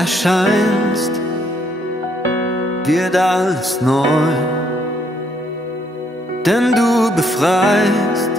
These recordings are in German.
erscheinst, wird alles neu. Denn du befreist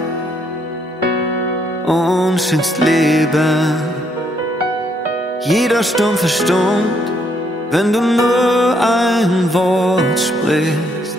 und schenkst Leben. Jeder Sturm verstummt, wenn du nur ein Wort sprichst.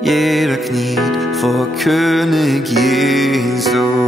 Jeder kniet vor König Jesus.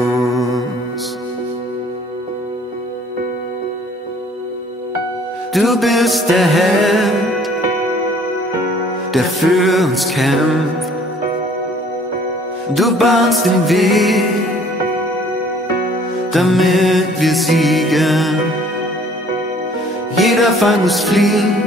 Du bist der Held, der für uns kämpft. Du bahnst den Weg, damit wir siegen. Jeder Feind muss fliehen,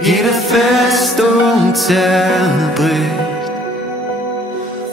jede Festung zerbricht.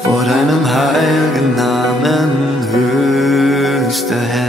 Vor deinem heiligen Namen, höchster Herr.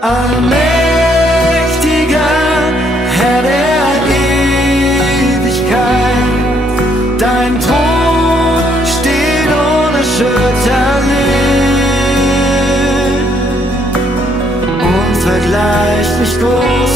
Allmächtiger Herr der Ewigkeit, dein Thron steht unerschütterlich. Unvergleichlich groß die Kraft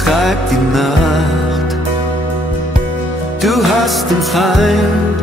vertreibt die Nacht. Du hast den Feind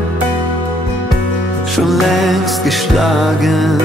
schon längst geschlagen.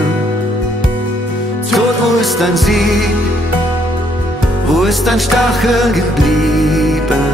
Tod, wo ist dein Sieg? Wo ist dein Stachel geblieben?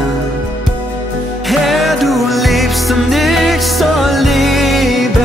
Herr, du lebst und ich soll leben.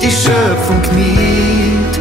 Die Schöpfung kniet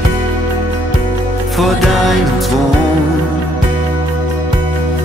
vor deinem Thron.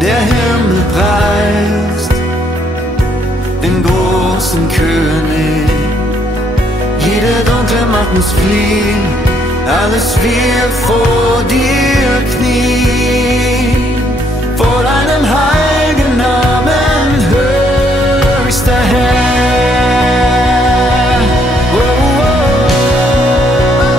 Der Himmel preist den großen König. Jede dunkle Macht muss fliehen, alles wir vor dir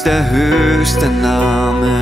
Jesus der höchste Name.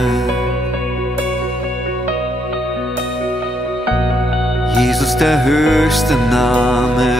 Jesus der höchste Name.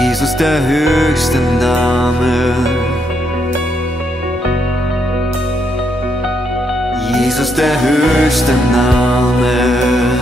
Jesus der höchste Name. Jesus der höchste Name.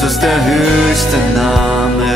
Jesus der höchste Name.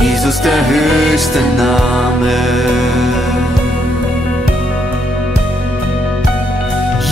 Jesus der höchste Name.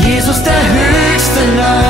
Jesus der höchste Name.